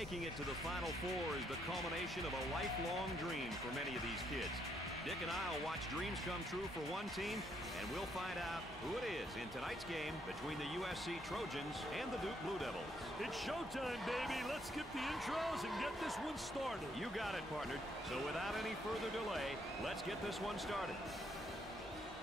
Making it to the Final Four is the culmination of a lifelong dream for many of these kids. Dick and I will watch dreams come true for one team, and we'll find out who it is in tonight's game between the USC Trojans and the Duke Blue Devils. It's showtime, baby. Let's skip the intros and get this one started. You got it, partner. So without any further delay, let's get this one started.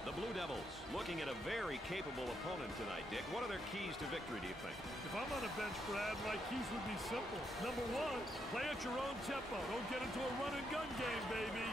The Blue Devils looking at a very capable opponent tonight, Dick. What are their keys to victory, do you think? If I'm on a bench, Brad, my keys would be simple. Number one, play at your own tempo. Don't get into a run-and-gun game, baby.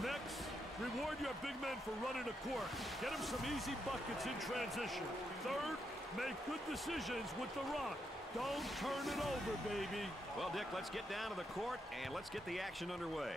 Next, reward your big men for running the court. Get them some easy buckets in transition. Third, make good decisions with the rock. Don't turn it over, baby. Well, Dick, let's get down to the court and let's get the action underway.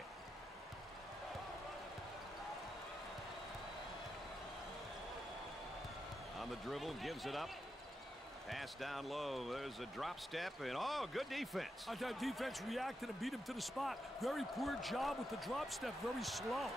On the dribble, gives it up. Pass down low. There's a drop step, and oh, good defense. I thought defense reacted and beat him to the spot. Very poor job with the drop step, very slow.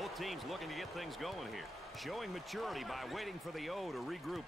Both teams looking to get things going here. Showing maturity by waiting for the O to regroup.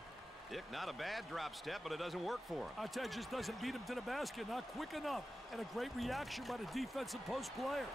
Dick, not a bad drop step, but it doesn't work for him. I tell you, just doesn't beat him to the basket. Not quick enough. And a great reaction by the defensive post player.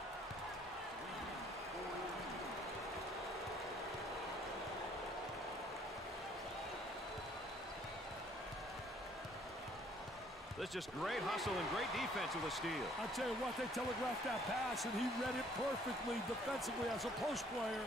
This just great hustle and great defense with a steal. I tell you what, they telegraphed that pass, and he read it perfectly defensively as a post player.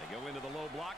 They go into the low block.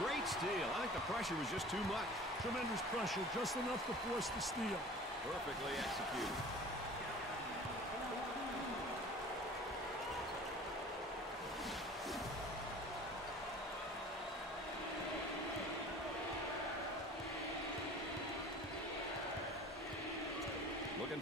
Great steal. I think the pressure was just too much. Tremendous pressure, just enough to force the steal. Perfectly executed.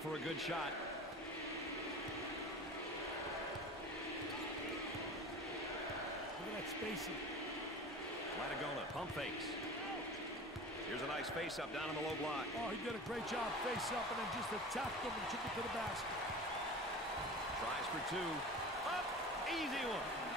For a good shot. Look at that spacing. Latagona, pump fakes. Here's a nice face-up down in the low block. Oh, he did a great job face up and then just attacked them and took it to the basket. Tries for two. Up! Easy one.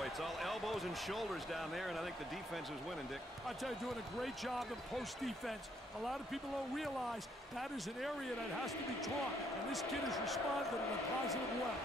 Boy, it's all elbows and shoulders down there, and I think the defense is winning, Dick. I tell you, doing a great job in post defense. A lot of people don't realize that is an area that has to be taught, and this kid has responded in a positive way.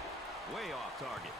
Way off target.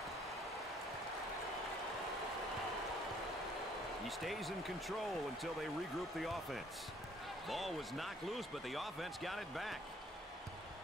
He stays in control until they regroup the offense. Ball was knocked loose, but the offense got it back.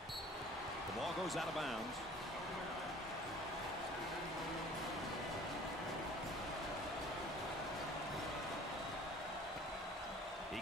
The ball goes out of bounds.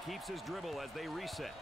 He keeps his dribble as they reset.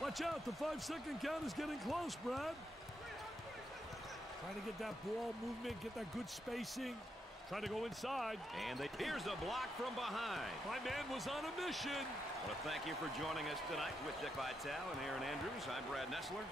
Watch out, the five-second count is getting close, Brad. Trying to get that ball movement, get that good spacing. Trying to go inside. And they, here's a block from behind. My man was on a mission. To thank you for joining us tonight with Dick Vitale and Erin Andrews. I'm Brad Nessler.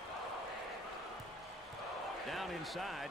Down inside.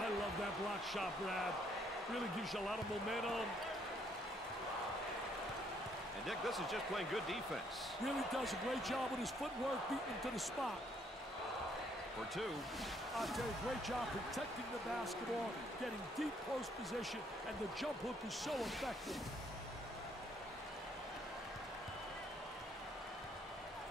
I love that block shot, Brad. Really gives you a lot of momentum. And Dick, this is just playing good defense. Really does a great job with his footwork, beating him to the spot. For two. I tell you, great job protecting the basketball, getting deep post position, and the jump hook is so effective.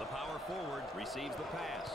The power forward receives the pass.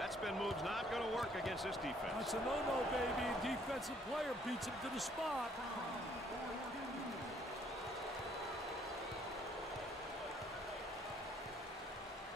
That spin move's not going to work against this defense. That's a no-no, baby. A Defensive player beats him to the spot.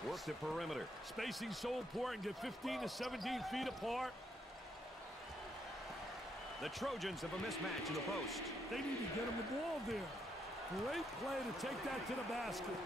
Work the perimeter. Spacing so important. Get 15 to 17 feet apart. The Trojans have a mismatch in the post. They need to get him the ball there. Great play to take that to the basket.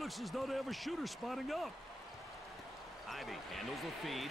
Looks as though they have a shooter spotting up. Ivy handles the feed.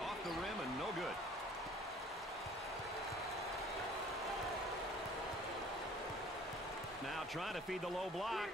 Off the rim and no good. Now trying to feed the low block.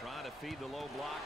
Trying to feed the low block.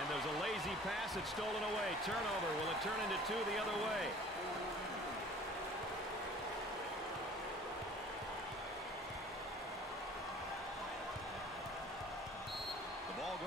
And there's a lazy pass. It's stolen away. Turnover. Will it turn into two the other way?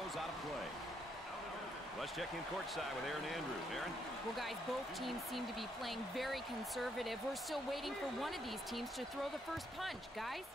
ball's out of play. Let's check in courtside with Erin Andrews. Erin? Well, guys, both teams seem to be playing very conservative. We're still waiting for one of these teams to throw the first punch, guys.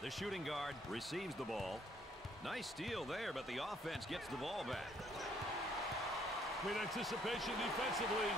The shooting guard receives the ball. Nice steal there, but the offense gets the ball back. Great anticipation defensively.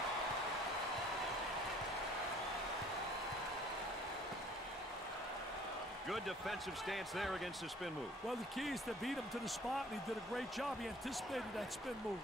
Good defensive stance there against the spin move. Well, the key is to beat him to the spot, and he did a great job. He anticipated that spin move.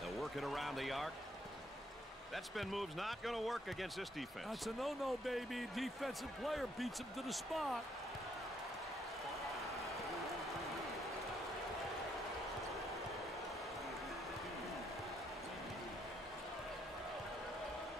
They'll work it around the arc. That spin move's not going to work against this defense. That's a no-no, baby. Defensive player beats him to the spot.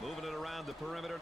Moving it around the perimeter.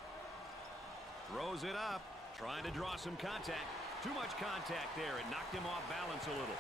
Throws it up. Trying to draw some contact. Too much contact there. It knocked him off balance a little.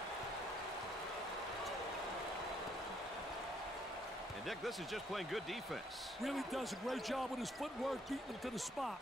And Dick, this is just playing good defense. Really does a great job with his footwork, beating him to the spot.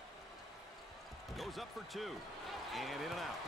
Goes up for two. And in and out.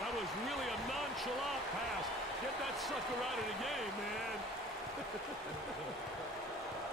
That was really a nonchalant pass. Get that sucker out of the game, man.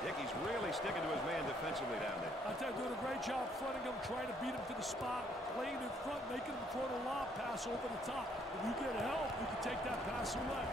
Dick, he's really sticking to his man defensively down there. I tell you, doing a great job fronting him, trying to beat him to the spot, laying in front, making him throw the lob pass over the top. If you get help, you can take that pass away.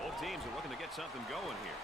Both teams are looking to get something going here.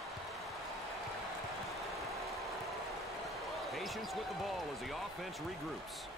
Patience with the ball as the offense regroups.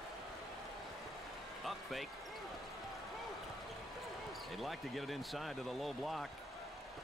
Up fake. They'd like to get it inside to the low block.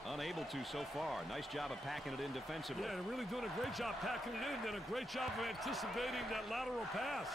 Unable to so far. Nice job of packing it in defensively. Yeah, really doing a great job packing it in. Did a great job of anticipating that lateral pass.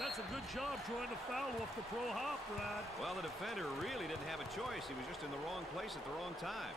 That's a good job trying to foul off the pro hop, Brad. Well, the defender really didn't have a choice. He was just in the wrong place at the wrong time.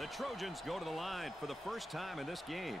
The Trojans go to the line for the first time in this game.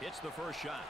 Hits the first shot.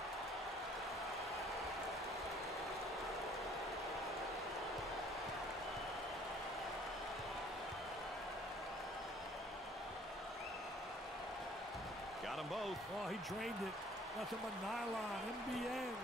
Both. Oh, he drained it. Nothing but nylon, MBN.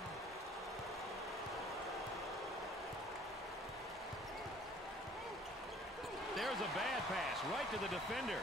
There's a bad pass right to the defender.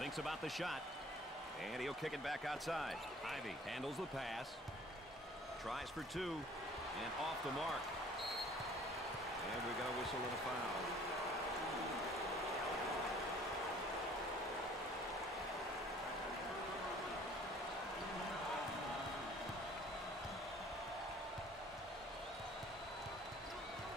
Thinks about the shot. And he'll kick it back outside. Ivy handles the pass. Tries for two. And off the mark. And we got a whistle and a foul.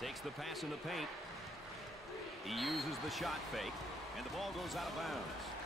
Takes the pass in the paint. He uses the shot fake. And the ball goes out of bounds.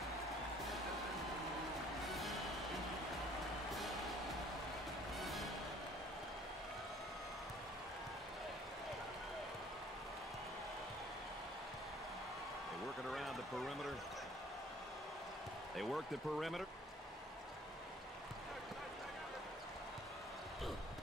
The perimeter.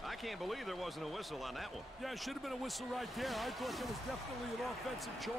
I can't believe there wasn't a whistle on that one. Yeah, it should have been a whistle right there. I thought that was definitely an offensive charge.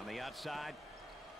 On the outside,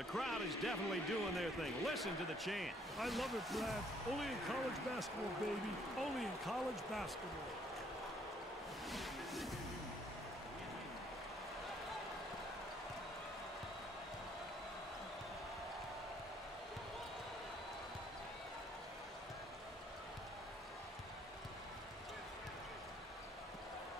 the crowd is definitely doing their thing. Listen to the chant. I love it, Brad. Only in college basketball, baby. Only in college basketball.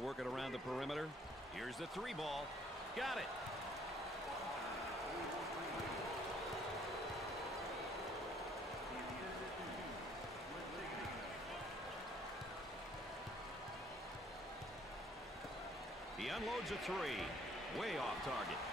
work it around the perimeter. Here's the three ball. Got it. He unloads a three. Way off target.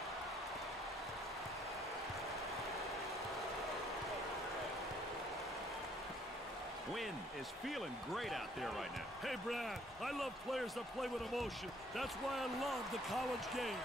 Is feeling great out there right now. Hey, Brad, I love players that play with emotion. That's why I love the college game.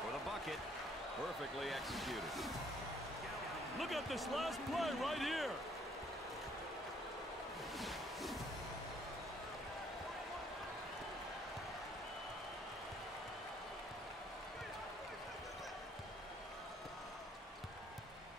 For the bucket, perfectly executed. Look at this last play right here.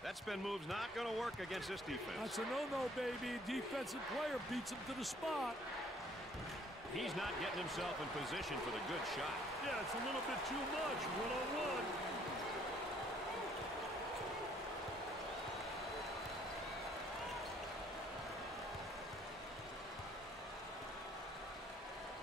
That spin move's not going to work against this defense. That's a no-no, baby. Defensive player beats him to the spot. He's not getting himself in position for the good shot. Yeah, it's a little bit too much. One-on-one.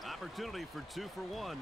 Opportunity for two for one.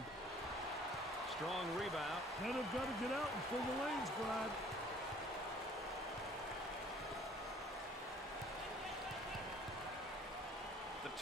Strong rebound. Have got to get out and fill the lanes, Brad.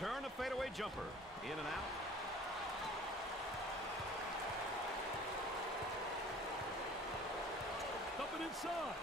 The turn, a fadeaway jumper. In and out. Coming inside.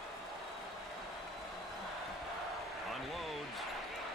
Unloads.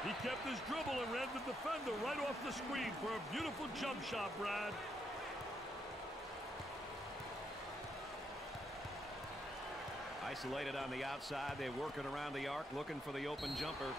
He kept his dribble and ran the defender right off the screen for a beautiful jump shot, Brad. Isolated on the outside. They're working around the arc, looking for the open jumper.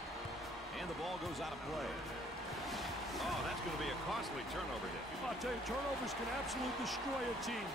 And the ball goes out of play. Oh, that's going to be a costly turnover hit. I'll tell you, turnovers can absolutely destroy a team.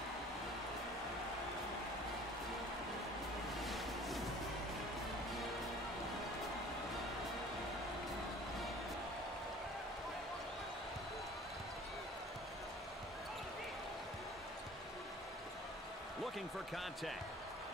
Looking for contact.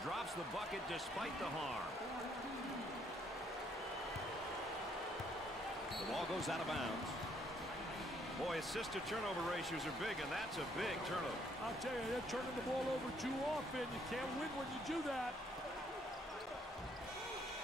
Drops the bucket despite the harm. The ball goes out of bounds. Boy, assist to turnover ratios are big, and that's a big turnover. I'll tell you, they're turning the ball over too often. You can't win when you do that.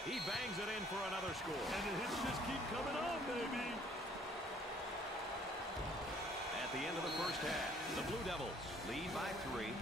He bangs it in for another score. And the hits just keep coming on, baby. At the end of the first half, the Blue Devils lead by three.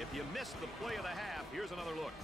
If you missed the play of the half, here's another look.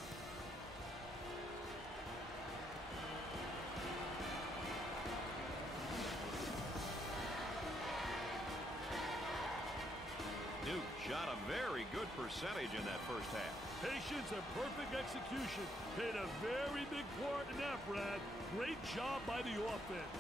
Percentage in that first half. Patience and perfect execution played a very big part in that, Brad. Great job by the offense.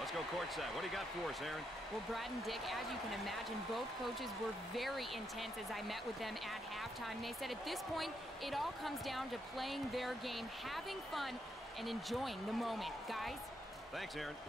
Let's go courtside. What do you got for us, Erin? Well, Brad and Dick, as you can imagine, both coaches were very intense as I met with them at halftime. They said at this point, it all comes down to playing their game, having fun, and enjoying the moment. Guys? Thanks, Erin.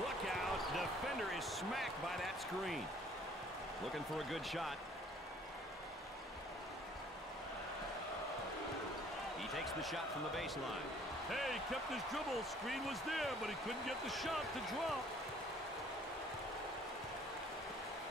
Look out. Defender is smacked by that screen. Looking for a good shot. He takes the shot from the baseline. Hey, kept his dribble. Screen was there, but he couldn't get the shot to drop.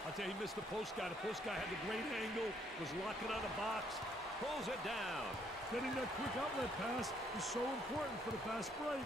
I'll tell you, he missed the post guy. The post guy had the great angle, was locking on the box. Pulls it down. Getting that quick outlet pass is so important for the fast break.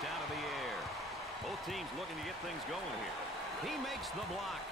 Picked out of the air. Both teams looking to get things going here. He makes the block.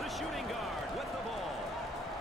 The shooting guard with the ball.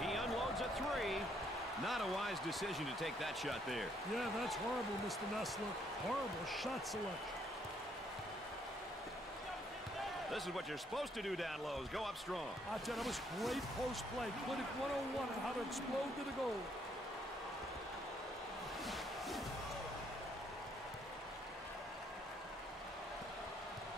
He unloads a three. Not a wise decision to take that shot there. Yeah, that's horrible, Mr. Nessler. Horrible shot selection. This is what you're supposed to do down low, is go up strong. I tell you, that was great post play. Clinic 101 on how to explode to the goal.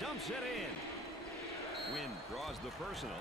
Dumps it in. Wynn draws the personal.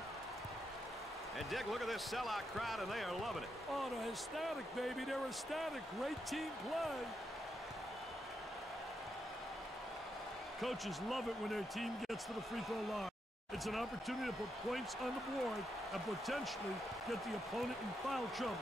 And Dick, look at this sellout crowd, and they are loving it. Oh, they're ecstatic, baby. They're ecstatic. Great team play. Coaches love it when their team gets to the free throw line. It's an opportunity to put points on the board and potentially get the opponent in foul trouble.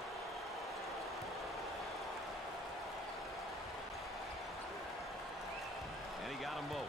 And he got them both.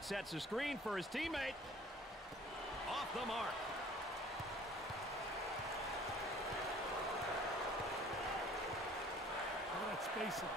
Sets a screen for his teammate. The mark. Look at that spacing.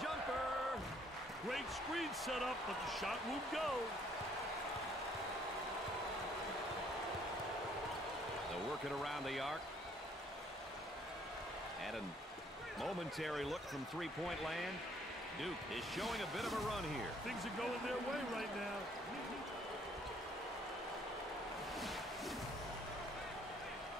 Jumper. Great screen setup, but the shot won't go. They'll work it around the arc. And a momentary look from three-point land. Duke is showing a bit of a run here. Things are going their way right now.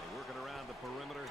They work it around the perimeter.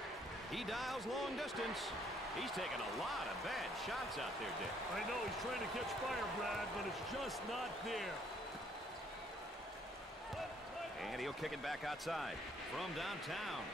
He dials long distance. He's taking a lot of bad shots out there, Dick. I know he's trying to catch fire, Brad, but it's just not there. He'll kick it back outside. From downtown.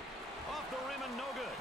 Off the rim and no good.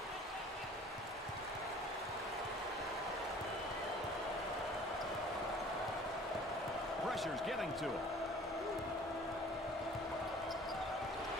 Pressure's getting to him.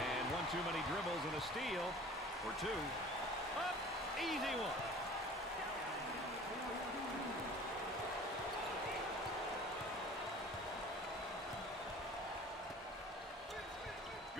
And one too many dribbles and a steal for two. Up, easy one.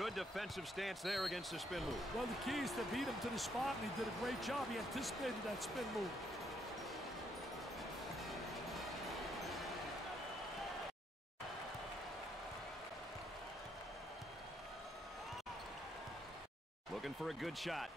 Good defensive stance there against the spin move. Well, the key is to beat him to the spot, and he did a great job. He anticipated that spin move. Looking for a good shot.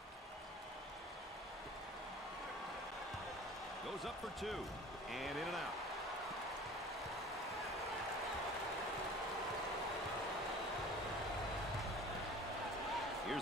Goes up for two. And in and out.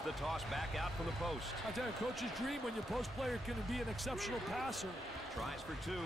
Here's the toss back out from the post. I tell you, coach's dream when your post player can be an exceptional passer. Tries for two.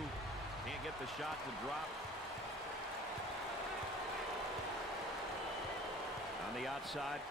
Can't get the shot to drop. On the outside.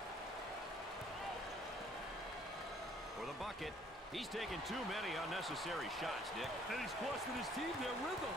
For the bucket. He's taken too many unnecessary shots, Dick. And he's costing his team their rhythm.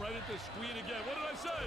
Run him right into the screen again. What did I say?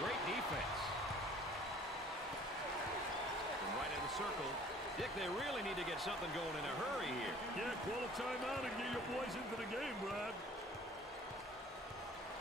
Great defense. From right in the circle. Dick, they really need to get something going in a hurry here. Yeah, call a timeout and get your boys into the game, Brad.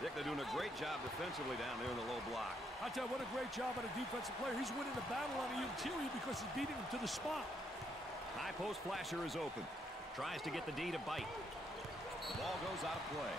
Dick, they're doing a great job defensively down there in the low block. I tell you, what a great job on a defensive player. He's winning the battle on the interior because he's beating him to the spot. High post flasher is open. Tries to get the D to bite. The ball goes out of play.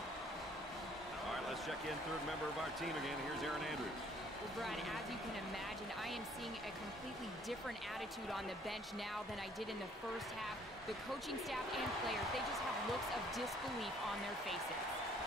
All right, let's check in third member of our team again. Here's Erin Andrews. Well, Brad, as you can imagine, I am seeing a completely different attitude on the bench now than I did in the first half. The coaching staff and players, they just have looks of disbelief on their faces.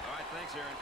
All right, thanks, Erin.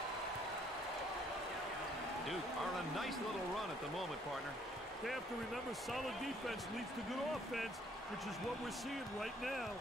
Duke are on a nice little run at the moment, partner. They have to remember solid defense leads to good offense, which is what we're seeing right now.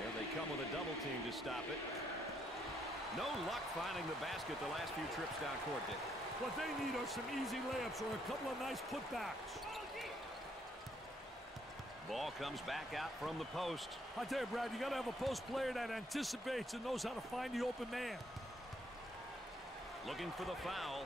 There they come with a double team to stop it. No luck finding the basket the last few trips down court, Dick. What they need are some easy layups or a couple of nice putbacks. Ball comes back out from the post. I tell you, Brad, you got to have a post player that anticipates and knows how to find the open man. Looking for the foul.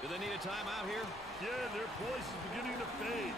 Do they need a timeout here? Yeah, their voice is beginning to fade.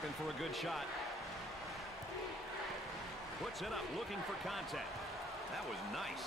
Looking for a good shot. Puts it up, looking for contact. That was nice.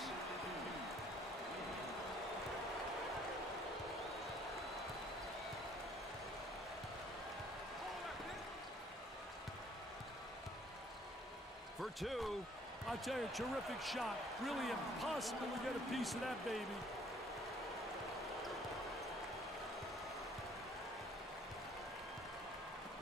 For two. I tell you, terrific shot. Really impossible to get a piece of that baby.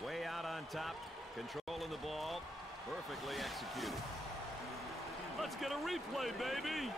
Way out on top, controlling the ball, perfectly executed. Let's get a replay, baby.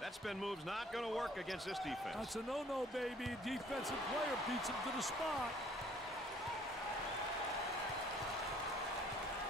That spin move's not going to work against this defense. That's a no-no, baby. Defensive player beats him to the spot.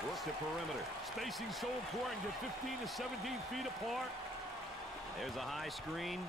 Work the perimeter. Spacing so important. Get 15 to 17 feet apart. There's a high screen.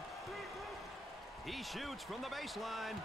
He shoots from the baseline.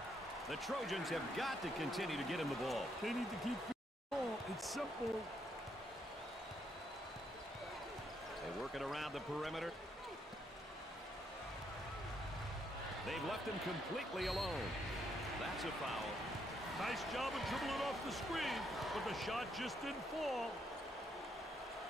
The Trojans have got to continue to get him the ball. They need to keep the ball. It's simple. They work it around the perimeter. They've left him completely alone. That's a foul. Nice job of dribbling off the screen, but the shot just didn't fall.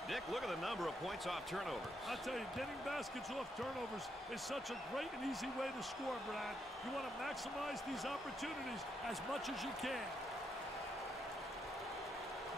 Dick, look at the number of points off turnovers. I tell you, getting baskets off turnovers is such a great and easy way to score, Brad. You want to maximize these opportunities as much as you can.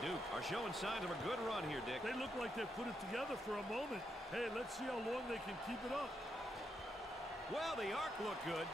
Duke are showing signs of a good run here, Dick. They look like they put it together for a moment. Hey, let's see how long they can keep it up. Well, the arc looked good.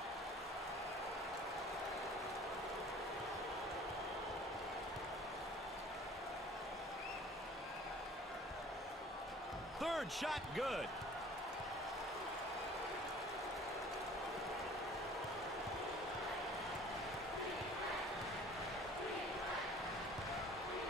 Third shot good.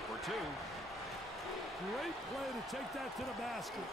For two. Great play to take that to the basket.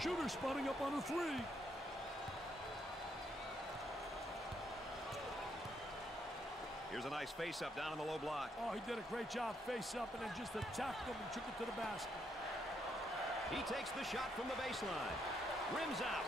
Shooter spotting up on a three. Here's a nice face-up down in the low block. Oh, he did a great job face up and then just attacked them and took it to the basket. He takes the shot from the baseline. Rims out.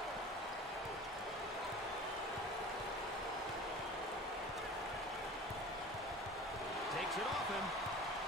Takes it off him.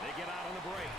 They get out on the break.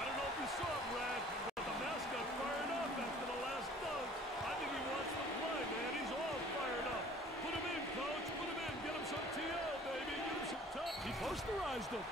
I don't know if you saw it, Brad, but the mascot fired up after the last dunk. I think he wants to play, man. He's all fired up. Put him in, coach. Put him in. Get him some TO, baby. Get him some tough. He posterized him.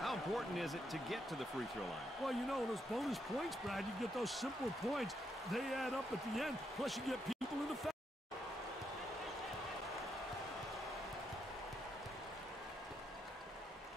How important is it to get to the free throw line? Well, you know, those bonus points, Brad, you get those simpler points. They add up at the end. Plus, you get people in the foul.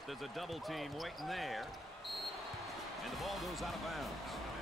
There's a double team waiting there. And the ball goes out of bounds.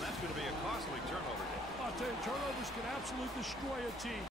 Oh, that's going to be a costly turnover. Dick. I'll tell you, turnovers can absolutely destroy a team.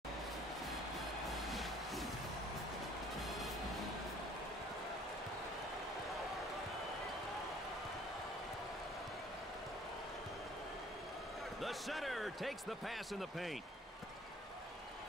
The center takes the pass in the paint.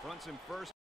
Fronts him first, behind.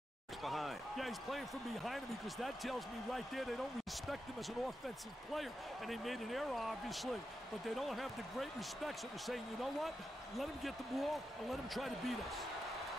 Yeah, he's playing from behind him because that tells me right there they don't respect him as an offensive player. And they made an error, obviously, but they don't have the great respect. So they're saying, you know what? Let him get the ball and let him try to beat us.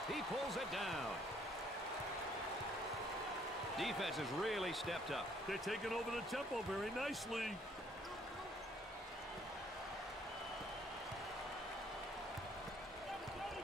He pulls it down. Defense has really stepped up. They're taking over the tempo very nicely.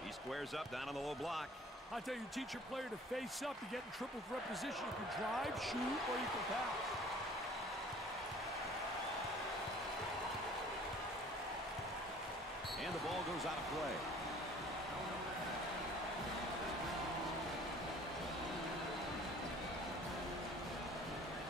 He squares up down on the low block. I tell you, teach your player to face up to get in triple threat position. You can drive, shoot, or you can pass. And the ball goes out of play.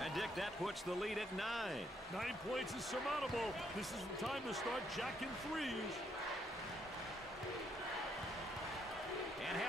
And Dick, that puts the lead at nine. Nine points is surmountable. This is the time to start jacking threes.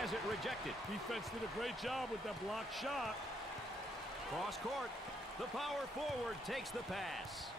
has it rejected. Defense did a great job with that blocked shot. Cross court. The power forward takes the pass.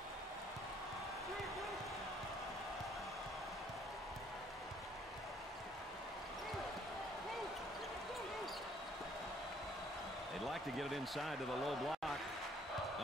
They'd like to get it inside to the low block.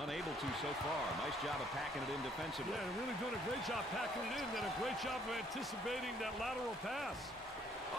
Unable to so far. Nice job of packing it in defensively. Yeah, really doing a great job packing it in and a great job of anticipating that lateral pass.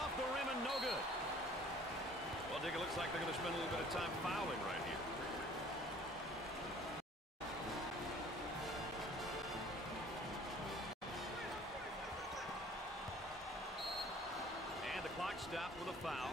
Off the rim and no good. Well, it looks like they're going to spend a little bit of time fouling right here. And the clock stopped with a foul.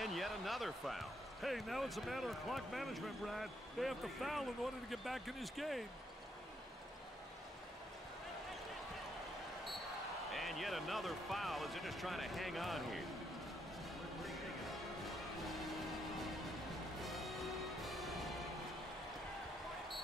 And yet another foul. Hey, now it's a matter of clock management, Brad. They have to foul in order to get back in this game. And yet another foul as they're just trying to hang on here.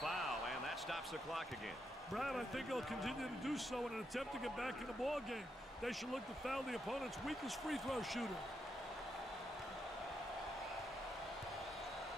Foul, and that stops the clock again. Brad, I think they'll continue to do so in an attempt to get back in the ball game. They should look to foul the opponent's weakest free throw shooter.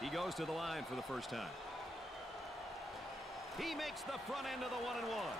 He goes to the line for the first time. He makes the front end of the one and one.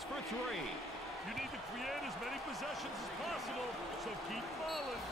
Looks for three. You need to create as many possessions as possible, so keep falling.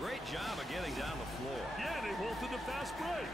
Great job of getting down the floor. Yeah, they wilted the fast break.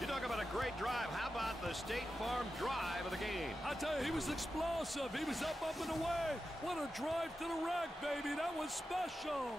You talk about a great drive. How about the State Farm drive of the game? I tell you, he was explosive. He was up, up, and away. What a drive to the rack, baby. That was special.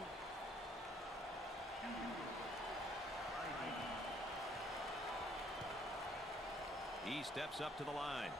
He steps up to the line.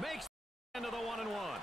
Makes of the one and one.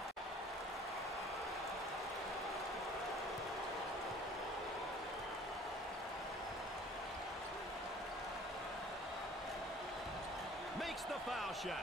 Makes the foul shot.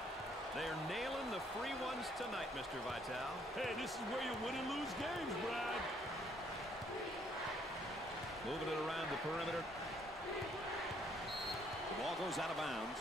They're nailing the free ones tonight, Mr. Vitale. Hey, this is where you win and lose games, Brad. Moving it around the perimeter. The ball goes out of bounds.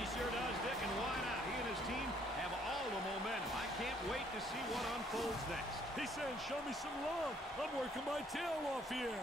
He sure does, Dick, and why not? He and his team have all the momentum. I can't wait to see what unfolds next. He's saying, show me some love. I'm working my tail off here.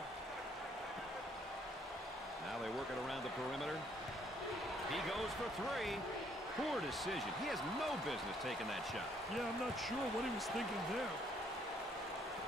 Now they work it around the perimeter. He goes for three. Poor decision. He has no business taking that shot. Yeah, I'm not sure what he was thinking there.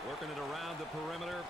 Working it around the perimeter.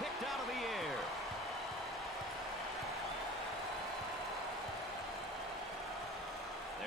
Picked out of the air.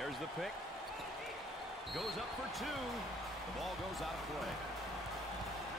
There's the pick. Goes up for two. The ball goes out of play.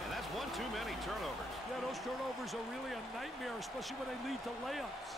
And that's one too many turnovers. Yeah, those turnovers are really a nightmare, especially when they lead to layups.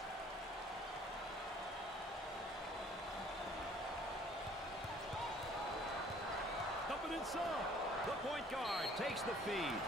Up and inside. The point guard takes the feed.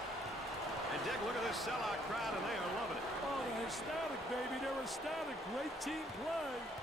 And Dick, look at this sellout crowd, and they are loving it. Oh, they're ecstatic, baby. They're ecstatic. Great team play.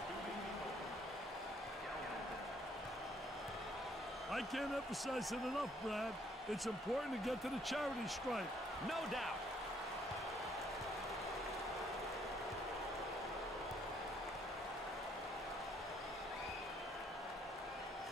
I can't emphasize it enough, Brad. It's important to get to the charity stripe. No doubt.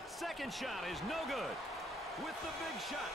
Second shot is no good. With the big shot.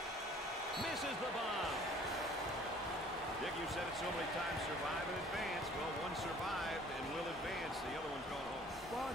Misses the bomb. Dick, you said it so many times, survive and advance. Well, one survived and will advance. The other one's gone home.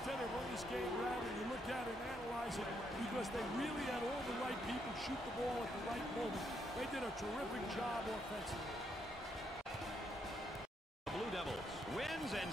I run this game around and you look at it and analyze it because they really had all the right people shoot the ball at the right moment. They did a terrific job offensively.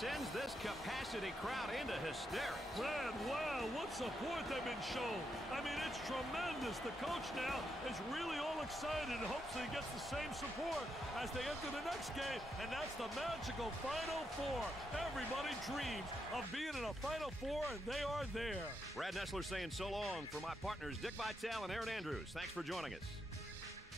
Sends this capacity crowd into hysterics. Brad, wow, what support they've been shown. I mean, it's tremendous. The coach now is really all excited and hopes he gets the same support as they enter the next game, and that's the magical Final Four. Everybody dreams of being in a Final Four, and they are there. Brad Nessler saying so long for my partners Dick Vitale and Erin Andrews. Thanks for joining us.